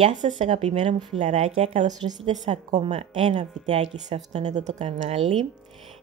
Γεια σας αγαπημένα μου φιλαράκια, καλώς ήρθατε σε ακόμα ένα βιντεάκι σε αυτόν εδώ το κανάλι.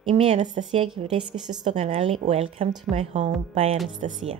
Είμαι η Αναστασία και βρίσκεστε στο κανάλι Welcome to my home by Αναστασία.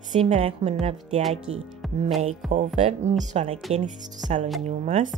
Σήμερα έχουμε ένα βιντεάκι makeover, μισοανακαίνιση του σαλονιού μας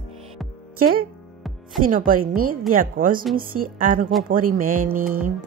και φθινοπορεινή διακόσμηση αργοπορημένη.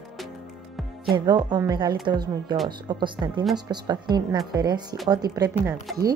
Και εδώ ο μεγαλύτερος μου γιος, ο Κωνσταντίνος, προσπαθεί να αφαιρέσει ό,τι πρέπει να βγει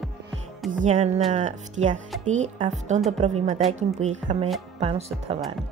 για να φτιαχτεί αυτό το προβληματάκι που είχαμε πάνω στο ταβάνι.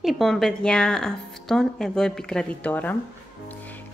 Λοιπόν παιδιά, αυτόν εδώ επικρατεί τώρα.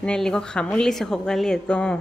Είναι λίγο χαμούλης, έχω βγάλει εδώ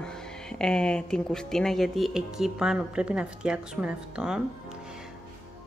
ε, την κουρτίνα γιατί εκεί πάνω πρέπει να φτιάξουμε αυτόν.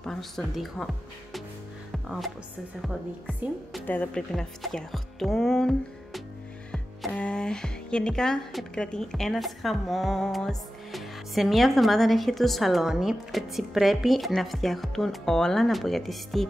Πάνω στον τοίχο όπως σας έχω δείξει. Τα εδώ πρέπει να φτιαχτούν. Ε, γενικά επικρατεί ένας χαμός. Σε μία εβδομάδα να έχετε το σαλόνι, έτσι πρέπει να φτιαχτούν όλα, να απογιατιστεί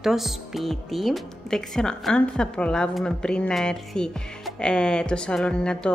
το σπίτι. Δεν ξέρω αν θα προλάβουμε πριν να έρθει ε, το σαλόνι να το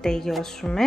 τελειώσουμε.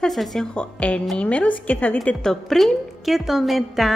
Θα σας έχω ενήμερος και θα δείτε το πριν και το μετά.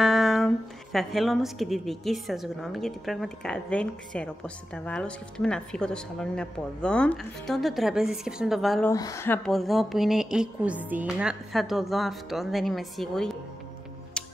Θα θέλω όμως και τη δική σας γνώμη γιατί πραγματικά δεν ξέρω πώς θα τα βάλω. Σκεφτούμε να φύγω το σαλόνι από εδώ. Αυτό το τραπέζι σκεφτούμε να το βάλω από εδώ που είναι η κουζίνα. Θα το δω αυτό, δεν είμαι σίγουρη.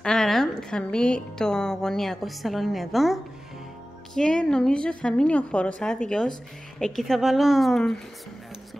Άρα θα μπει το γωνιακό σαλόνι εδώ και νομίζω θα μείνει ο χώρος άδειος. Εκεί θα βάλω...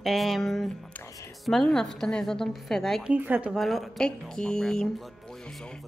Ε, μάλλον αυτόν εδώ τον πουφεδάκι θα το βάλω εκεί.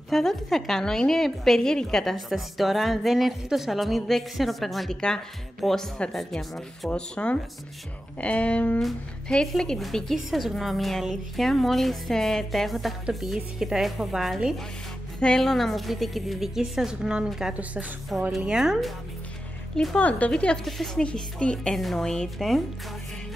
Θα δω τι θα κάνω. Είναι περίεργη κατάσταση τώρα. Αν δεν έρθει το σαλόνι, δεν ξέρω πραγματικά πώς θα τα διαμορφώσω. Ε, θα ήθελα και τη δική σας γνώμη, η αλήθεια. Μόλις ε, τα έχω τακτοποιήσει και τα έχω βάλει, θέλω να μου πείτε και τη δική σας γνώμη κάτω στα σχόλια. Λοιπόν, το βίντεο αυτό θα συνεχιστεί εννοείται.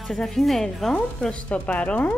Σας αφήνω εδώ προς το παρόν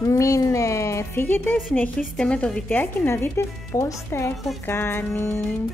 μην ε, φύγετε, συνεχίστε με το βιντεάκι να δείτε πώς τα έχω κάνει.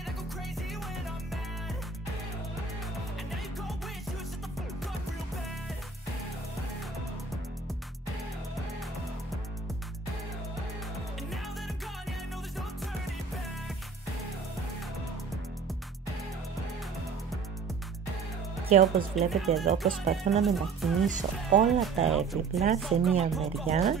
Και όπως βλέπετε εδώ προσπαθώ να μετακινήσω όλα τα έπιπλα σε μία μεριά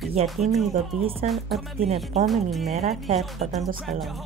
γιατί με ειδοποίησαν ότι την επόμενη μέρα θα έρχονταν το σαλόνι.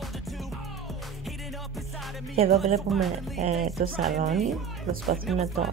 Και εδώ βλέπουμε ε, το σαλόνι, προσπαθούμε να το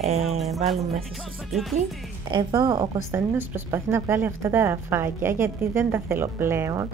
ε, βάλουμε μέσα στο σπίτι. Εδώ ο Κωνσταντίνος προσπαθεί να βγάλει αυτά τα ραφάκια γιατί δεν τα θέλω πλέον.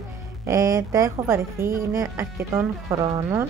Ε, τα έχω βαρεθεί, είναι αρκετών χρόνων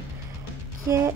και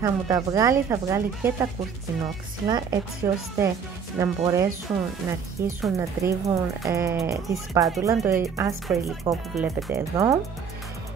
θα μου τα βγάλει, θα βγάλει και τα κουρτινόξυλα έτσι ώστε να μπορέσουν να αρχίσουν να τρίβουν ε, τη σπάτουλα, το άσπρο υλικό που βλέπετε εδώ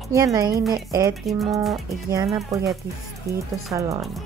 για να είναι έτοιμο για να απογιατιστεί το σαλόνι.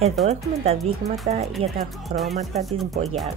Εδώ έχουμε τα δείγματα για τα χρώματα της μπογιάς.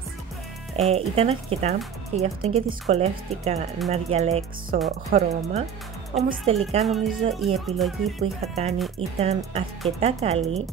Ε, ήταν αρκετά και γι' αυτό και δυσκολεύτηκα να διαλέξω χρώμα όμως τελικά νομίζω η επιλογή που είχα κάνει ήταν αρκετά καλή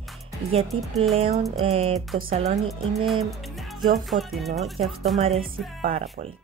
γιατί πλέον ε, το σαλόνι είναι πιο φωτεινό και αυτό μου αρέσει πάρα πολύ.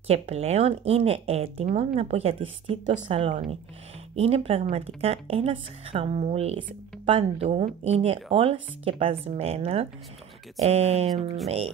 Και πλέον είναι έτοιμο να απογιατιστεί το σαλόνι. Είναι πραγματικά ένας χαμούλης παντού, είναι όλα σκεπασμένα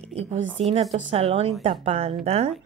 η κουζίνα, το σαλόνι, τα πάντα.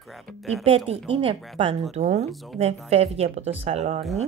Η πέτη είναι παντού, δεν φεύγει από το σαλόνι.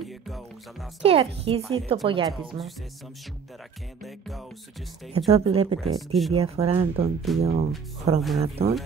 Και αρχίζει το πογιάτισμα. Εδώ βλέπετε τη διαφορά των δύο χρωμάτων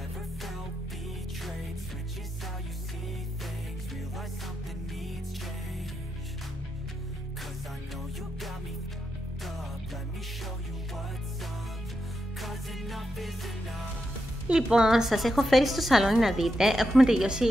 Λοιπόν, σας έχω φέρει στο σαλόνι να δείτε. Έχουμε τελειώσει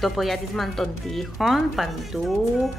το πογιάτισμα των τοίχων παντού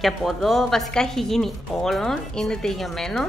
και από εδώ. Βασικά έχει γίνει όλων, είναι τελειωμένο.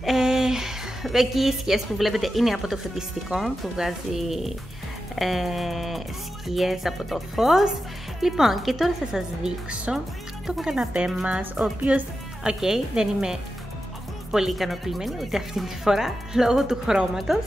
Ε, εκεί οι σκιές που βλέπετε είναι από το φωτιστικό που βγάζει ε, σκιές από το φως. Λοιπόν, και τώρα θα σας δείξω τον καναπέ μας, ο οποίος, οκ, δεν είμαι πολύ ικανοποιημένη ούτε αυτή τη φορά, λόγω του χρώματος.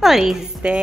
Ορίστε.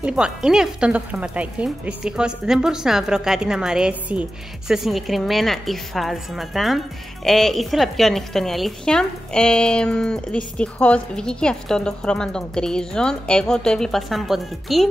Λοιπόν, είναι αυτό το χρωματάκι. Δυστυχώς δεν μπορούσα να βρω κάτι να μ' αρέσει σε συγκεκριμένα υφάσματα. Ε, ήθελα πιο ανοιχτό η αλήθεια. Ε, Δυστυχώς βγήκε αυτό το χρώμα των γκρίζων. Εγώ το έβλεπα σαν ποντική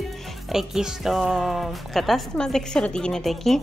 εκεί στο κατάστημα. Δεν ξέρω τι γίνεται εκεί.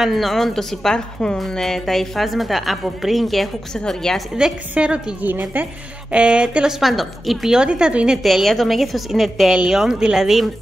Αν όντως υπάρχουν ε, τα υφάσματα από πριν και έχω ξεθοριάσει, δεν ξέρω τι γίνεται. Ε, Τέλος πάντων, η ποιότητα του είναι τέλεια, το μέγεθος είναι τέλειο, δηλαδή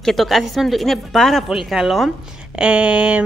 και το κάθισμα του είναι πάρα πολύ καλό. Ε,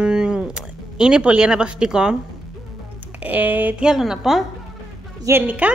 είναι πολύ αναπαυτικό. Ε, τι άλλο να πω; Γενικά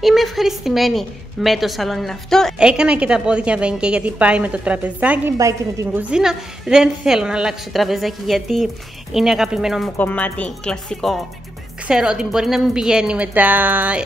είμαι ευχαριστημένη με το σαλόνι αυτό. Έκανα και τα πόδια βενκέ γιατί πάει με το τραπεζάκι, πάει και με την κουζίνα. Δεν θέλω να αλλάξω τραπεζάκι γιατί είναι αγαπημένο μου κομμάτι κλασικό. Ξέρω ότι μπορεί να μην πηγαίνει με, τα,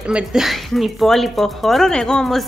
με τον υπόλοιπο χώρο, εγώ όμως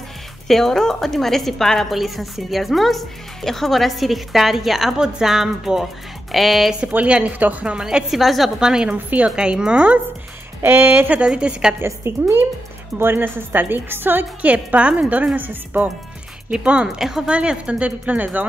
θεωρώ ότι μου αρέσει πάρα πολύ σαν συνδυασμός. Έχω αγοράσει ριχτάρια από τζάμπο ε, σε πολύ ανοιχτό χρώμα. Έτσι βάζω από πάνω για να μου φύγει ο καημός. Ε, θα τα δείτε σε κάποια στιγμή, μπορεί να σας τα δείξω και πάμε τώρα να σας πω. Λοιπόν, έχω βάλει αυτόν το έπιπλον εδώ.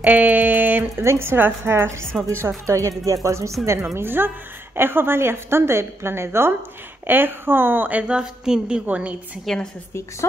Ε, δεν ξέρω αν θα χρησιμοποιήσω αυτό για τη διακόσμηση, δεν νομίζω. Έχω βάλει αυτόν το έπιπλον εδώ. Έχω εδώ αυτήν τη γονίτσα για να σας δείξω.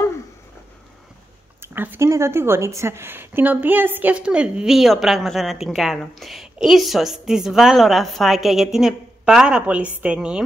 Αυτή είναι εδώ τη γονίτσα, την οποία σκέφτομαι δύο πράγματα να την κάνω. Ίσως τις βάλω ραφάκια γιατί είναι πάρα πολύ στενή.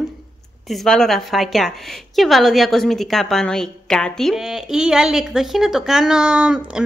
Τις βάλω ραφάκια και βάλω διακοσμητικά πάνω ή κάτι. Ε, η άλλη εκδοχή να το κάνω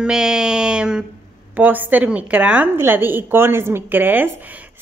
με πόστερ μικρά, δηλαδή εικόνες μικρές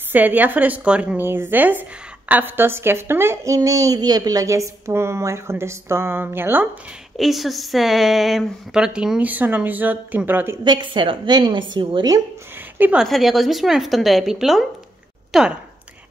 σε διάφορες κορνίζες. Αυτό σκέφτομαι, είναι οι δύο επιλογές που μου έρχονται στο μυαλό. Ίσως ε, προτιμήσω νομίζω την πρώτη, δεν ξέρω, δεν είμαι σίγουρη. Λοιπόν, θα διακοσμήσουμε αυτόν το έπιπλο. Τώρα,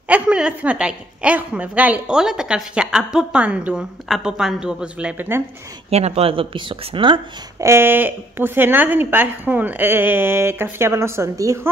Έχουμε ένα θεματάκι. Έχουμε βγάλει όλα τα καρφιά από παντού, από παντού όπως βλέπετε, για να πω εδώ πίσω ξανά. Ε, πουθενά δεν υπάρχουν ε, καρφιά πάνω στον τοίχο.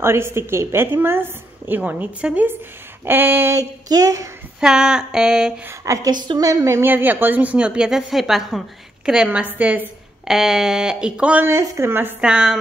Ορίστε και η πέτη μας, η γονίτσα της. Ε, και θα ε, αρκεστούμε με μια διακόσμηση η οποία δεν θα υπάρχουν κρεμαστές ε, εικόνες, κρεμαστά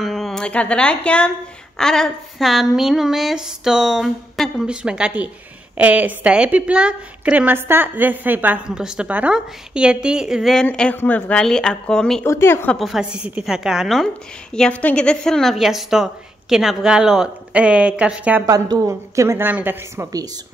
καδράκια, Άρα θα μείνουμε στο να κουμπίσουμε κάτι ε, στα έπιπλα. Κρεμαστά δεν θα υπάρχουν προς το παρόν γιατί δεν έχουμε βγάλει ακόμη, ούτε έχω αποφασίσει τι θα κάνω. Γι' αυτό και δεν θέλω να βιαστώ και να βγάλω ε, καρφιά παντού και μετά να μην τα χρησιμοποιήσω.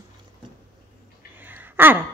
Άρα,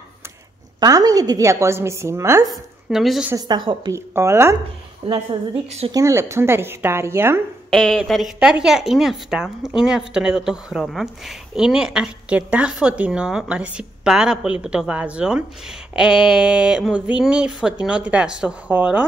πάμε για τη διακόσμησή μας. Νομίζω σας τα έχω πει όλα. Να σας δείξω και ένα λεπτό τα ριχτάρια. Ε, τα ριχτάρια είναι αυτά, είναι αυτόν εδώ το χρώμα. Είναι αρκετά φωτεινό, μου αρέσει πάρα πολύ που το βάζω. Ε, μου δίνει φωτεινότητα στο χώρο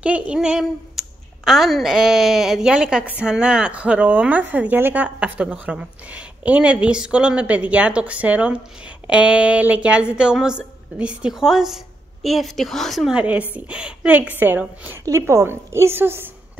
και είναι... Αν ε, διάλεγα ξανά χρώμα, θα διάλεγα αυτό το χρώμα. Είναι δύσκολο με παιδιά, το ξέρω. Ε, λεκιάζεται όμως δυστυχώς ή ευτυχώς μου αρέσει. Δεν ξέρω. Λοιπόν, ίσως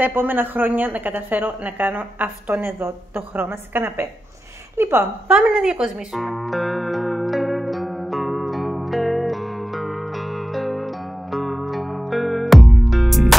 τα επόμενα χρόνια να καταφέρω να κάνω αυτόν εδώ το χρώμα σε καναπέ. Λοιπόν, πάμε να διακοσμήσουμε.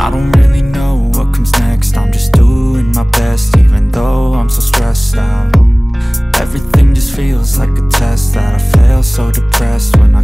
I don't really know what comes next I'm just doing my best even though I'm so stressed out Everything just feels like a test that I fail so depressed when I